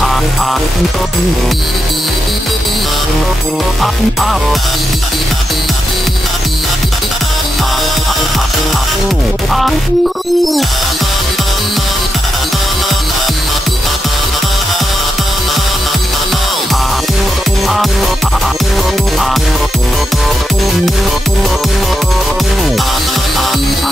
Oh.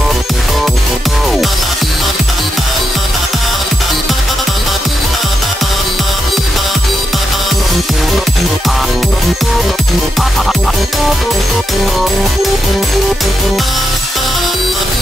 Oh,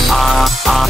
Ah, ah,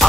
ah,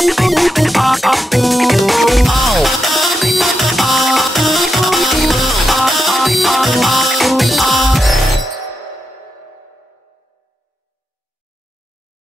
Oh.